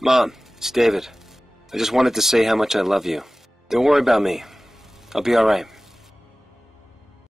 Mom, it's David. I just wanted to say how much I love you. Don't worry about me. I'll be alright.